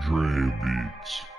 Dre Beats.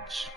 Ranch.